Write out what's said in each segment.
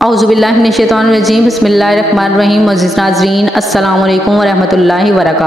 अउज़बिल्लिनशैतरजीम बसमीम मज़ीज़ नाजरीन अल्लाम वरहमल वरक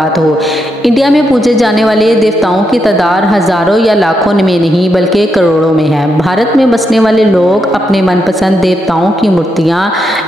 इंडिया में पूजे जाने वाले देवताओं की तादाद हज़ारों या लाखों में नहीं, बल्कि करोड़ों में है। भारत में बसने वाले लोग अपने मनपसंद देवताओं की मूर्तियाँ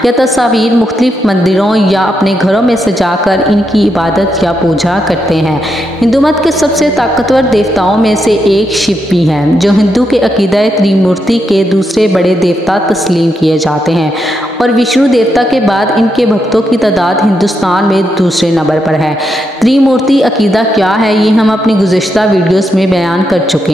या तस्वीर मुख्तलिफ़ मंदिरों या अपने घरों में सजाकर इनकी इबादत या पूजा करते हैं। हिंदू मत के सबसे ताकतवर देवताओं में से एक शिव भी हैं, जो हिंदू के अकीद त्रिमूर्ति के दूसरे बड़े देवता तस्लीम किए जाते हैं। और विष्णु देवता के बाद इनके भक्तों की तादाद हिंदुस्तान में दूसरे नंबर पर है। त्रिमूर्ति अकीदा क्या है, ये हम अपनी गुज्तर वीडियोस में बयान कर चुके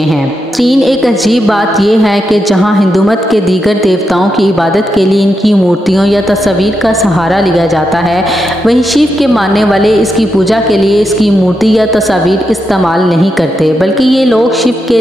हैं। तीन एक अजीब बात यह है कि जहाँ हिंदू मत के दीगर देवताओं की इबादत के लिए इनकी मूर्तियों या तस्वीर का सहारा लिया जाता है, वहीं शिव के मानने वाले इसकी पूजा के लिए इसकी मूर्ति या तस्वीर इस्तेमाल नहीं करते, बल्कि ये लोग शिव के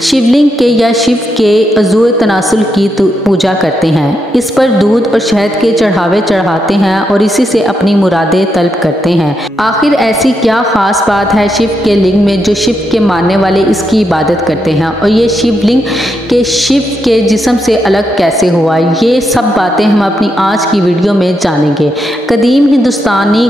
शिवलिंग के या शिव के अजू तनासुल की पूजा करते हैं। इस पर दूध और शहद के चढ़ावे चढ़ाते हैं और इसी से अपनी मुरादें तलब करते हैं। आखिर ऐसी क्या खास बात है शिव के लिंग में जो शिव के मानने वाले इसकी इबादत करते हैं? और ये शिवलिंग के शिव के जिसम से अलग कैसे हुआ, ये सब बातें हम अपनी आज की वीडियो में जानेंगे। कदीम हिंदुस्तानी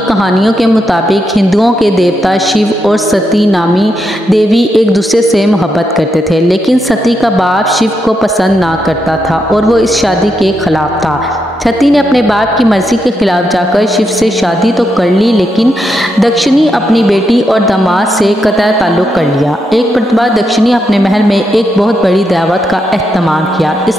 कहानियों के मुताबिक हिंदुओं के देवता शिव और सती नामी देवी एक दूसरे से मोहब्बत करते थे, लेकिन सती का बाप शिव को पसंद ना करता था और वो इस शादी के खिलाफ था। सती ने अपने बाप की मर्ज़ी के खिलाफ जाकर शिव से शादी तो कर ली, लेकिन दक्षिणी अपनी बेटी और दामाद से कतः ताल्लुक कर लिया। एक मरतबा दक्षिणी अपने महल में एक बहुत बड़ी दावत का अहतमाम किया। इस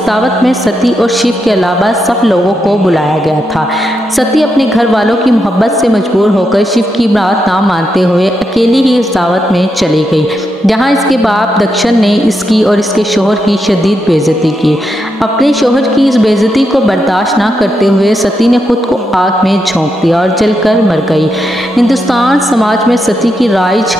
दावत में सती और शिव के अलावा सब लोगों को बुलाया गया था। सती अपने घर वालों की मोहब्बत से मजबूर होकर शिव की बात ना मानते हुए अकेली ही इस दावत में चली गई। जहाँ इसके बाप दक्षिण ने इसकी और इसके शोहर की शदीद बेजती की। अपने शोहर की इस बेजती को बर्दाश्त ना करते हुए सती ने खुद को आग में झोंक दिया और जलकर मर गई। हिंदुस्तान समाज में सती की राइज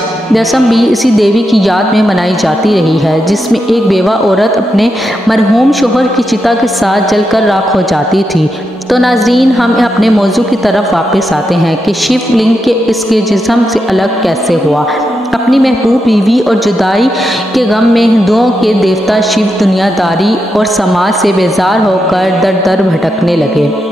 रस्म भी इसी देवी की याद में मनाई जाती रही है, जिसमें एक बेवा औरत अपने मरहूम शोहर की चिता के साथ जलकर राख हो जाती थी। तो नाजरीन, हम अपने मौजू की तरफ़ वापस आते हैं कि शिव लिंग के इसके जिसम से अलग कैसे हुआ? अपनी महबूब बीवी और जुदाई के गम में हिंदुओं के देवता शिव दुनियादारी और समाज से बेजार होकर दर दर भटकने लगे।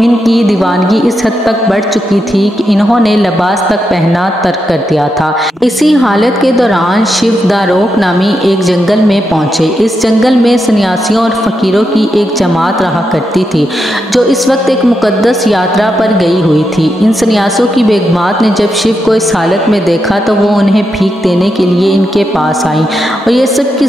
इनकी दीवानगी इस हद तक बढ़ चुकी थी कि इन्होंने लबास तक पहना, तर्क कर दिया था। इसी हालत के दौरान शिव दारोक नामी एक जंगल में पहुँचे। इस जंगल में सन्यासियों और फकीरों की एक जमात रहा करती थी, जो इस वक्त एक मुकदस यात्रा पर गई हुई थी। इन सन्यासियों की बेगमात ने जब शिव को इस हालत में देखा तो वो उन्हें भीख देने के लिए इनके पास आई। और ये सब की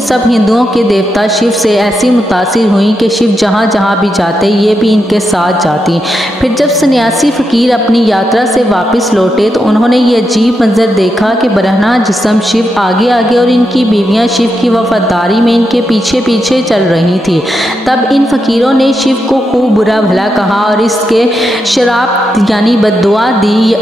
सब हिंदुओं के देवता शिव से ऐसी मुतासर हुई कि शिव जहाँ जहाँ भी जाते, ये भी इनके साथ जाती। फिर जब सन्यासी फ़कीर अपनी यात्रा से वापस लौटे तो उन्होंने ये अजीब मंजर देखा कि बरहना जिसम शिव आगे आगे और इनकी बीवियाँ शिव की वफादारी में इनके पीछे पीछे चल रही थी। तब इन फ़कीरों ने शिव को खूब बुरा भला कहा और इसके शराब, यानी बदुआ दी,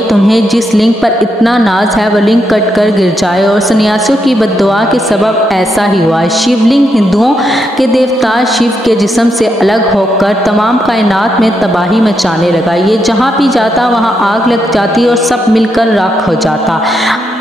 तुम्हें जिस लिंक पर इतना नाज है, वह लिंक कट कर गिर जाए। और सन्यासियों की बदुआ के सबब ऐसा ही हुआ। शिवलिंग हिंदुओं के देवता शिव के जिसम से अलग होकर तमाम कायनात में तबाही मचाने लगा ये जहाँ भी जाता, वहाँ आग लग जाती और सब मिलकर राख हो जाता।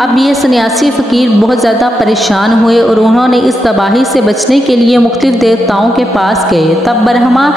अब ये सन्यासी फ़कीर बहुत ज़्यादा परेशान हुए और उन्होंने इस तबाही से बचने के लिए मुख्तलिफ़ देवताओं के पास गए। तब ब्रह्मा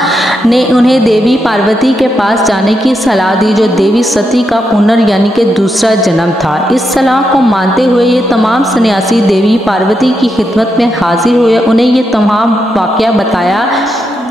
ने उन्हें देवी पार्वती के पास जाने की सलाह दी, जो देवी सती का पुनर् यानी कि दूसरा जन्म था। इस सलाह को मानते हुए ये तमाम सन्यासी देवी पार्वती की खिदमत में हाजिर हुए। उन्हें ये तमाम वाक़ बताया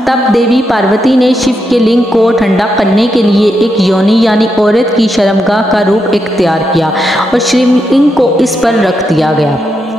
तब देवी पार्वती ने शिव के लिंग को ठंडा करने के लिए एक योनि यानी औरत की शर्मगाह का रूप इख्तियार किया और शिवलिंग को इस पर रख दिया गया।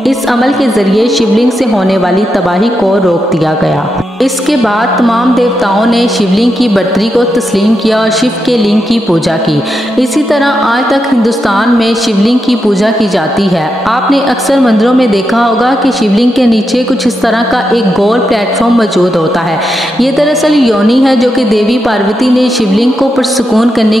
इस अमल के ज़रिए शिवलिंग से होने वाली तबाही को रोक दिया गया। इसके बाद तमाम देवताओं ने शिवलिंग की बर्तरी को तस्लीम किया और शिव के लिंग की पूजा की। इसी तरह आज तक हिंदुस्तान में शिवलिंग की पूजा की जाती है। आपने अक्सर मंदिरों में देखा होगा कि शिवलिंग के नीचे कुछ इस तरह का एक गोल प्लेटफॉर्म मौजूद होता है। ये दरअसल योनि है जो कि देवी पार्वती ने शिवलिंग को पुरसकून करने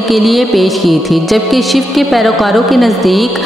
के लिए पेश की थी, जबकि शिव के पैरोकारों के नज़दीक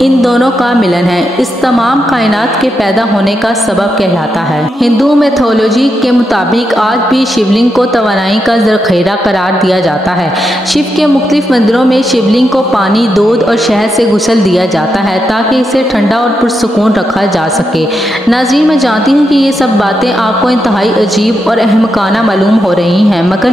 इन दोनों का मिलन है। इस तमाम कायनात के पैदा होने का सबब कहलाता है। हिंदू मेथोलॉजी के मुताबिक आज भी शिवलिंग को तवानाई का जरखेरा करार दिया जाता है। शिव के मुख्तलिफ़ मंदिरों में शिवलिंग को पानी, दूध और शहद से गुसल दिया जाता है ताकि इसे ठंडा और पुरसकून रखा जा सके। नाजरीन, मैं जानती हूँ कि ये सब बातें आपको इंतहाई अजीब और अहमकाना मालूम हो रही हैं, मगर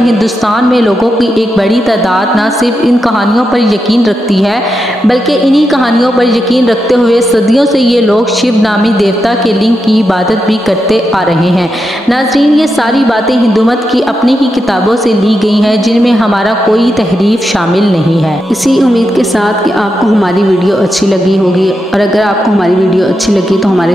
हिंदुस्तान में लोगों की एक बड़ी तादाद न सिर्फ़ इन कहानियों पर यकीन रखती है, बल्कि इन्हीं कहानियों पर यकीन रखते हुए सदियों से ये लोग शिव नामी देवता के लिंग की इबादत भी करते आ रहे हैं। नाजरीन, ये सारी बातें हिंदू मत की अपनी ही किताबों से ली गई हैं, जिनमें हमारा कोई तहरीफ शामिल नहीं है। इसी उम्मीद के साथ कि आपको हमारी वीडियो अच्छी लगी होगी, और अगर आपको हमारी वीडियो अच्छी लगी तो हमारे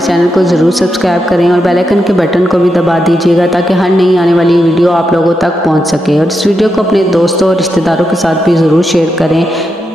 चैनल को ज़रूर सब्सक्राइब करें, और बेलाइकन के बटन को भी दबा दीजिएगा, ताकि हर नई आने वाली वीडियो आप लोगों तक पहुँच सके। और इस वीडियो को अपने दोस्तों और रिश्तेदारों के साथ भी ज़रूर शेयर करें।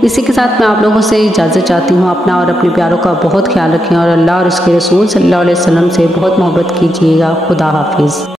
इसी के साथ मैं आप लोगों से इजाज़त चाहती हूँ। अपना और अपने प्यारों का बहुत ख्याल रखें और अल्लाह और उसके रसूल सल्लल्लाहु अलैहि वसल्लम से बहुत मोहब्बत कीजिएगा। खुदा हाफिज़।